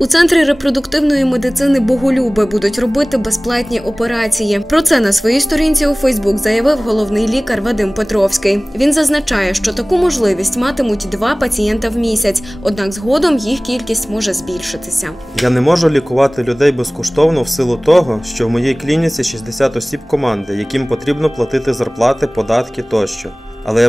У центрі репродуктивної медицини Боголюби будуть робити безплатні операції. Про це на своїй сторінці у Фейсбук заявив головний лікар Вадим Петровський. Він зазначає, що таку можливість матимуть два пацієнта в місяць, однак згодом їх кількість може збільшитися. Я не можу лікувати людей безкоштовно в силу того, що в моїй клініці 60 осіб команди, яким потрібно платити зарплати, податки тощо. Але я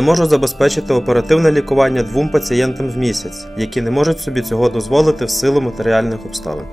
можу забезпечити оперативне лікування двом пацієнтам в місяць, які не можуть собі цього дозволити в силу матеріальних обставин.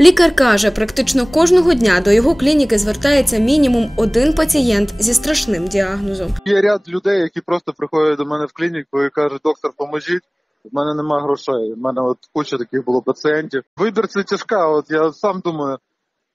Лікар каже, практично кожного дня до його клініки звертається мінімум один пацієнт зі страшним діагнозом. Є ряд людей, які просто приходять до мене в клініку і кажуть, доктор, поможіть. У мене немає грошей. У мене от куча таких було пацієнтів. Вибір це тяжка. От я сам думаю,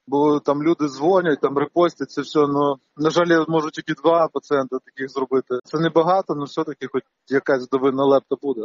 бо там люди дзвонять, там репостять це все. Ну на жаль, я можу тільки два пацієнта таких зробити. Це небагато, але все-таки хоч якась довина лепта буде.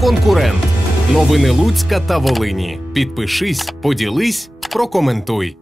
Конкурент. Новини Луцька та Волині. Підпишись, поділись, прокоментуй.